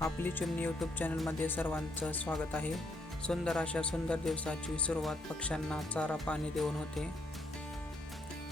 आपली चुन्नी यूट्यूब चॅनलमध्ये सर्वांचं स्वागत आहे. सुंदर अशा सुंदर दिवसाची सुरुवात पक्ष्यांना चारा पाणी देऊन होते.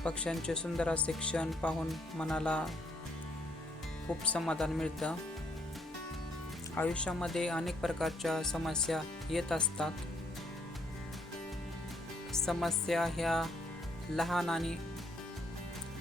पक्ष्यांचे सुंदर असे क्षण पाहून मनाला खूप समाधान मिळतं. आयुष्यामध्ये अनेक प्रकारच्या समस्या येत असतात. समस्या ह्या लहान आणि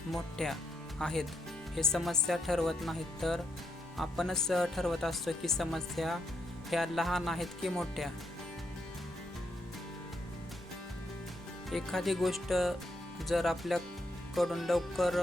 मोठ्या आहेत. हे समस्या ठरवत नाहीत तर आपणच ठरवत असतो की समस्या ह्या लहान आहेत की मोठ्या. एखादी गोष्ट जर आपल्याकडून लवकर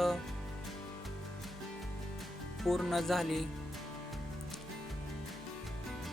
पूर्ण झाली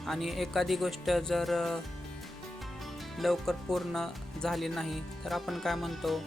आणि एखादी गोष्ट जर लवकर पूर्ण झाली नाही तर आपण काय म्हणतो?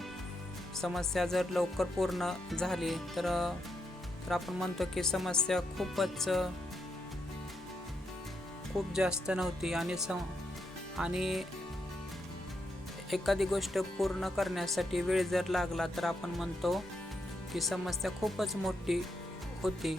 समस्या जर लवकर पूर्ण झाली तर तर आपण म्हणतो की समस्या खूपच खूप जास्त नव्हती. आणि सम आणि एखादी गोष्ट पूर्ण करण्यासाठी वेळ जर लागला तर आपण म्हणतो की समस्या खूपच मोठी होती.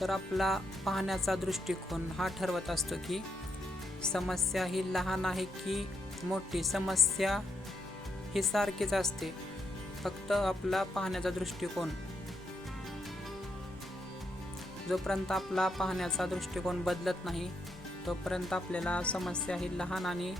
तर आपला पाहण्याचा दृष्टिकोन हा ठरवत असतो की समस्या ही लहान आहे की मोठी? समस्या ही सारखीच असते. फक्त आपला पाहण्याचा दृष्टिकोन जोपर्यंत आपला पाहण्याचा दृष्टिकोन बदलत नाही तोपर्यंत आपल्याला समस्या ही लहान आणि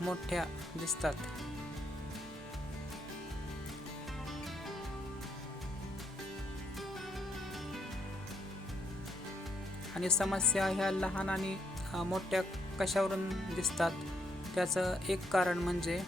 मोठ्या दिसतात. आणि समस्या ह्या लहान आणि मोठ्या कशावरून दिसतात? त्याचं एक कारण म्हणजे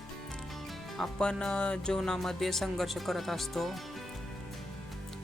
आपण जीवनामध्ये संघर्ष करत असतो.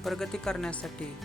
प्रगती करण्यासाठी.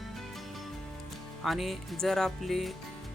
आणि जर आपली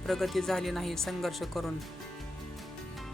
प्रगती झाली नाही संघर्ष करून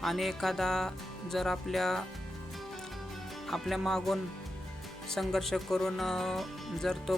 आणि एखादा जर आपल्या आपल्या मागून संघर्ष करून जर तो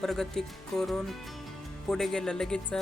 प्रगती करून पुढे गेला लगेच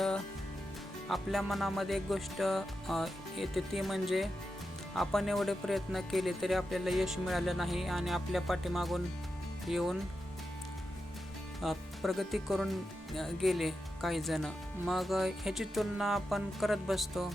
आपल्या मनामध्ये एक गोष्ट येते ती म्हणजे आपण एवढे प्रयत्न केले तरी आपल्याला यश मिळालं नाही आणि आपल्या पाठीमागून येऊन प्रगती करून गेले. काही जण. मग ह्याची तुलना आपण करत बसतो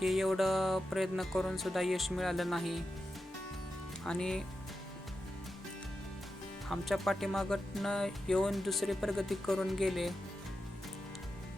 की एवढं प्रयत्न करून सुद्धा यश मिळालं नाही. आणि आमच्या पाठीमागटनं येऊन दुसरी प्रगती करून गेले.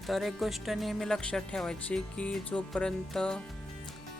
तर एक गोष्ट नेहमी लक्षात ठेवायची की जोपर्यंत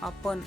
आपण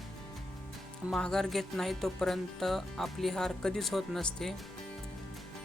माघार घेत नाही तोपर्यंत आपली हार कधीच होत नसते.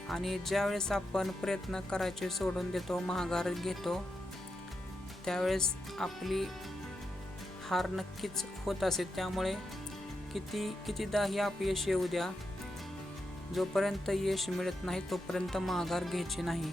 आणि ज्यावेळेस आपण प्रयत्न करायचे सोडून देतो महागार घेतो त्यावेळेस आपली हार नक्कीच होत असेल त्यामुळे किती कितीदाही अपयश येऊ द्या. जोपर्यंत यश मिळत नाही तोपर्यंत माघार घ्यायची नाही.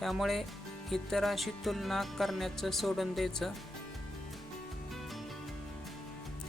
त्यामुळे इतराशी तुलना करण्याचं सोडून द्यायचं.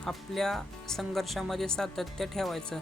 आपल्या संघर्षामध्ये सातत्य ठेवायचं.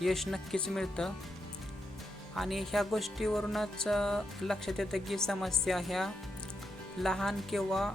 यश नक्कीच मिळतं. आणि ह्या गोष्टीवरूनच लक्षात येतं की समस्या ह्या लहान किंवा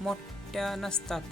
मोठ्या नसतात.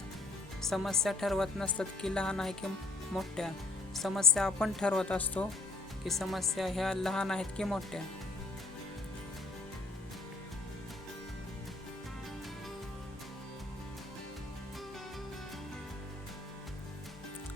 समस्या ठरवत नसतात की लहान आहे की मोठ्या. समस्या आपण ठरवत असतो की समस्या ह्या लहान आहेत की मोठ्या.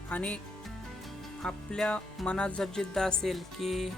आणि आपल्या मनात जर जिद्द असेल की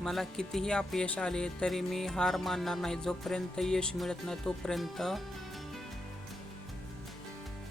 मला कितीही अपयश आले तरी मी हार मानणार नाही. जोपर्यंत यश मिळत नाही तोपर्यंत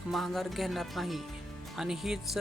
माघार घेणार नाही. आणि हीच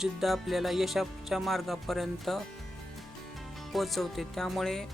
जिद्द आपल्याला यशाच्या मार्गापर्यंत पोचवते. त्यामुळे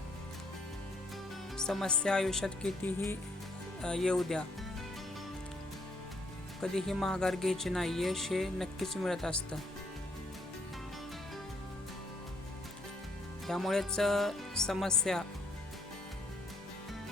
समस्या आयुष्यात कितीही येऊ द्या. कधीही माघार घ्यायची नाही. यश हे नक्कीच मिळत असतं. त्यामुळेच समस्या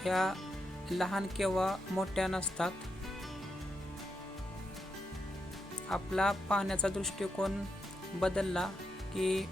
ह्या लहान किंवा मोठ्या नसतात. आपला पाहण्याचा दृष्टिकोन बदलला की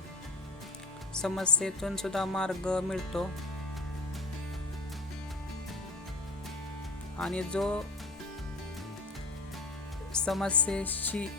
समस्येतून सुद्धा मार्ग मिळतो. आणि जो समस्येशी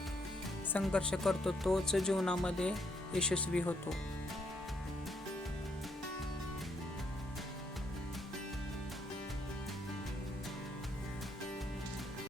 संघर्ष करतो तोच जीवनामध्ये यशस्वी होतो.